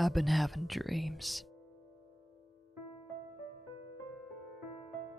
I've been having dreams.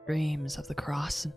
Dreams of the crossing.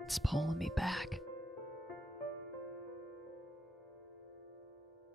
It's pulling me back.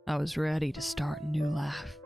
I was ready to start a new life.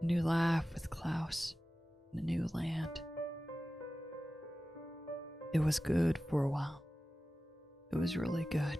A new life with Klaus in a new land. It was good for a while. It was really good.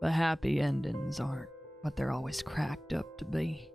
But happy endings aren't what they're always cracked up to be.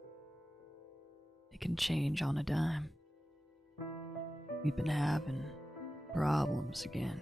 They can change on a dime. We've been having problems again.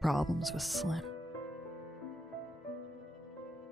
Problems with Slim.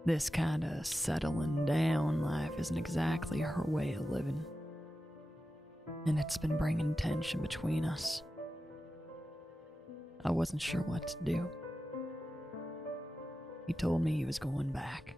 This kind of settling down life isn't exactly her way of living. And it's been bringing tension between us. I wasn't sure what to do. He told me he was going back.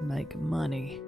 Make money.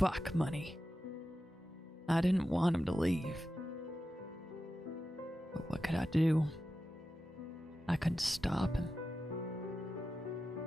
Fuck money. I didn't want him to leave. But what could I do? I couldn't stop him.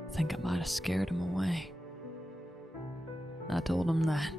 I think I might have scared him away. I told him that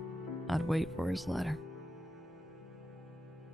I'd wait for his letter.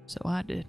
So I did.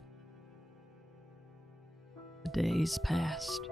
The days passed.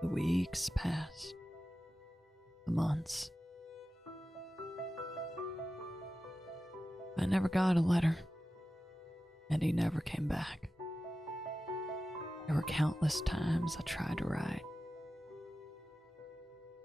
The weeks passed. The months. I never got a letter, and he never came back. There were countless times I tried to write.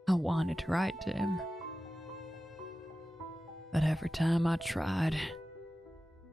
I wanted to write to him. But every time I tried,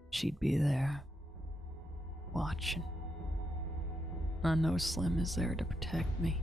she'd be there, watching. I know Slim is there to protect me.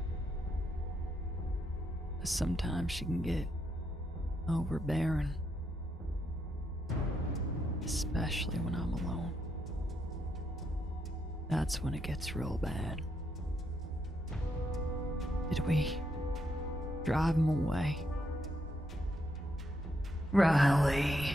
Sometimes she can get overbearing. Especially when I'm alone. That's when it gets real bad. Did we drive him away? Riley.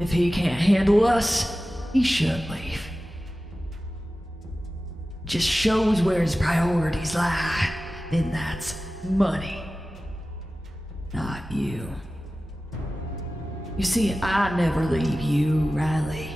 If he can't handle us, he should leave. Just shows where his priorities lie, and that's money. Not you. You see, I never leave you, Riley.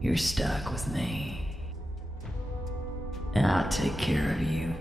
You're stuck with me. And I'll take care of you.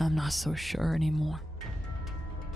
I'm not so sure anymore.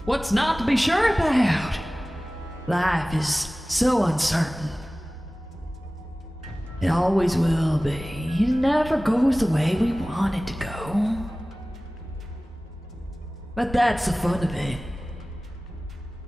What's not to be sure about? Life is so uncertain. It always will be. It never goes the way we want it to go. But that's the fun of it.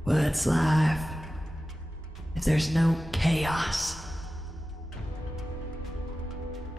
What's life if there's no chaos?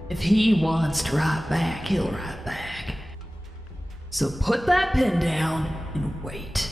If he wants to write back, he'll write back. So put that pen down and wait.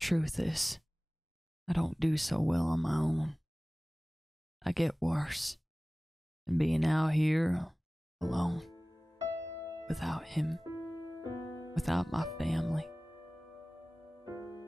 Truth is, I don't do so well on my own. I get worse. And being out here alone, without him, without my family,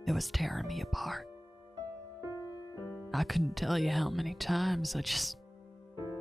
it was tearing me apart. I couldn't tell you how many times I just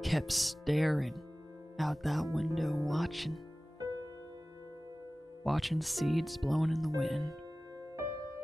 kept staring out that window, watching. Watching seeds blowing in the wind,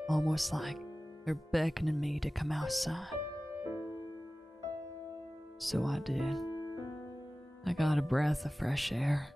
almost like they're beckoning me to come outside. So I did. I got a breath of fresh air.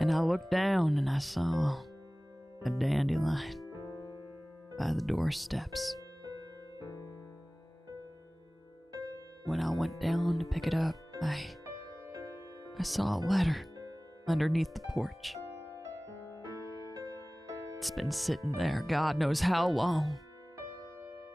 And I looked down and I saw a dandelion by the doorsteps. When I went down to pick it up, I I saw a letter underneath the porch. It's been sitting there God knows how long.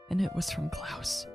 And it was from Klaus.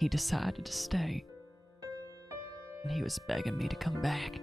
He decided to stay. And he was begging me to come back.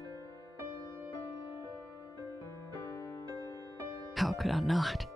How could I not?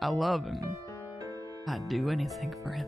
I love him. I'd do anything for him.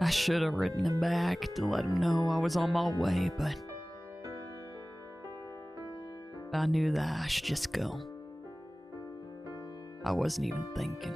I should have written him back to let him know I was on my way, but I knew that I should just go. I wasn't even thinking.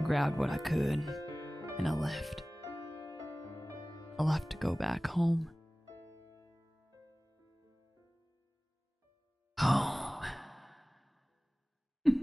I grabbed what I could and I left. I left to go back home. Home.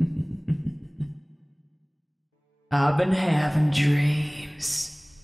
I've been having dreams.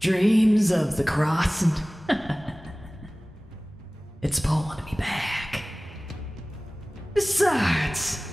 Dreams of the crossing. it's pulling me back. Besides,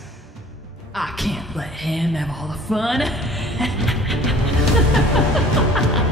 I can't let him have all the fun.